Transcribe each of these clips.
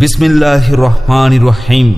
বিসমিল্লাহ রহমান রহিম।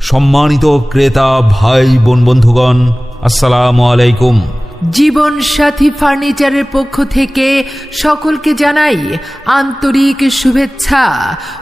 সম্মানিত ক্রেতা ভাই বোন বন্ধুগণ আসসালামু আলাইকুম। জীবন সাথী ফার্নিচারের পক্ষ থেকে সকলকে জানাই আন্তরিক শুভেচ্ছা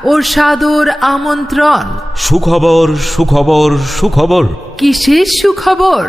ও সাদর আমন্ত্রণ। সুখবর সুখবর সুখবর। কিসের সুখবর?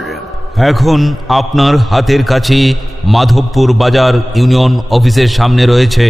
এখন আপনার হাতের কাছে মাধবপুর বাজার ইউনিয়ন অফিসের সামনে রয়েছে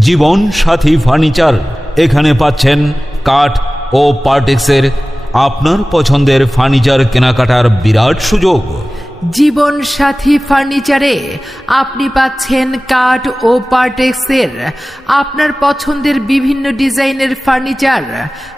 জীবন সাথী ফার্নিচার। এখানে পাচ্ছেন কাঠ ও পার্টেক্সের আপনার পছন্দের ফার্নিচার কেনাকাটার বিরাট সুযোগ। জীবন সাথী ফার্নিচারে আপনি পাচ্ছেন কাঠ ও পার্টেক্সের। আপনার পছন্দের বিভিন্ন ডিজাইনের ফার্নিচার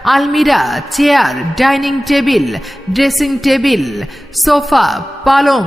আলমিরা chair dining table dressing table sofa পালং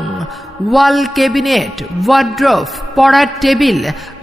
ওয়াল ক্যাবিনেট ওয়ার্ড্রফ পড়ার টেবিল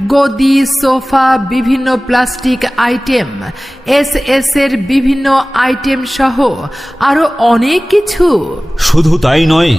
গদি সোফা বিভিন্ন প্লাস্টিক আইটেম এস এস এর বিভিন্ন আইটেম সহ আরও অনেক কিছু। শুধু তাই নয়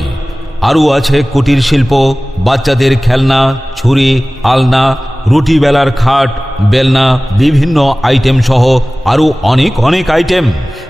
আরও আছে কুটির শিল্প, বাচ্চাদের খেলনা, ছুরি, আলনা, রুটি বেলার খাট, বেলনা, বিভিন্ন আইটেম সহ আরও অনেক অনেক আইটেম।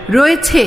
রয়েছে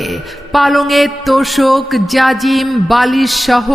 পালংয়ের তোষক, জাজিম, বালিশ সহ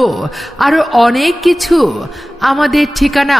আরও অনেক কিছু। আমাদের ঠিকানা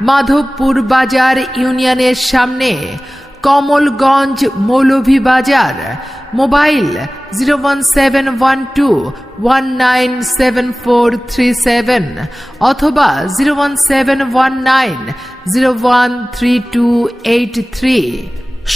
মাধবপুর বাজার ইউনিয়নের সামনে। Kamalganj Moulvibazar mobile zero one seven one two one nine seven four three seven অথবা zero one seven one nine zero one three two eight three.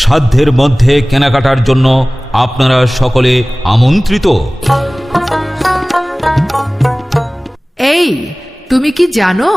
সাধ্যের মধ্যে কেনাকাটার জন্য আপনারা সকলে আমন্ত্রিত। এই তুমি কি জানো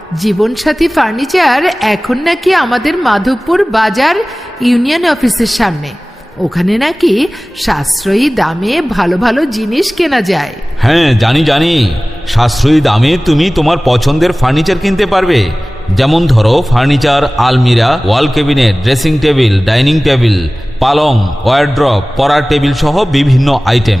জীবনসাথী ফার্নিচার এখন নাকি আমাদের মাধবপুর বাজার ইউনিয়ন অফিসের সামনে। ওখানে নাকি সাশ্রয়ী দামে ভালো ভালো জিনিস কেনা যায়। হ্যাঁ জানি জানি। সাশ্রয়ী দামে তুমি তোমার পছন্দের ফার্নিচার কিনতে পারবে। যেমন ধরো, ফার্নিচার, আলমিরা, wall cabinet, dressing table, dining table, পালং, ওয়ারড্রপ, পড়ার টেবিল সহ বিভিন্ন আইটেম।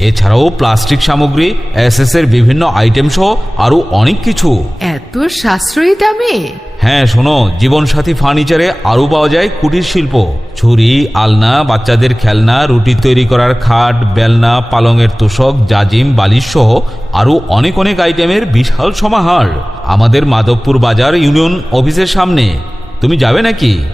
এছাড়াও প্লাস্টিক সামগ্রী এসএস এর বিভিন্ন আইটেম সহ আরও অনেক কিছু। এত সাশ্রয়ী দামে? হ্যাঁ শোনো জীবনসাথী ফার্নিচারে আরও পাওয়া যায় কুটির শিল্প। ছুরি আলনা বাচ্চাদের খেলনা রুটি তৈরি করার খাট বেলনা পালংয়ের তোষক জাজিম বালিশ সহ আরও অনেক অনেক আইটেমের বিশাল সমাহার। আমাদের মাধবপুর বাজার ইউনিয়ন অফিসের সামনে। তুমি যাবে নাকি?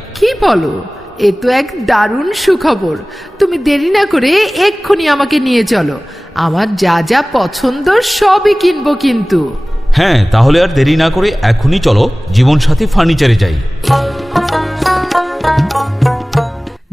কি বলো? এ তো এক দারুণ সুখবর। তুমি দেরি না করে এক্ষুনি আমাকে নিয়ে চলো। আমার যা যা পছন্দ সবই কিনবো কিন্তু। হ্যাঁ তাহলে আর দেরি না করে এখনই চলো জীবনসাথী ফার্নিচারে যাই।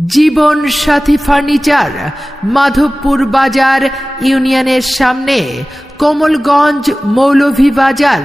জীবন সাথী ফার্নিচার মাধবপুর বাজার ইউনিয়নের সামনে Kamalganj Moulvibazar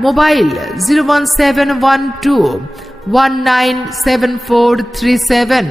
mobile zero one seven one two. One nine seven four three seven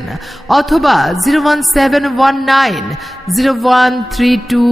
অথবা zero one seven one nine zero one three two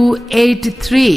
eight three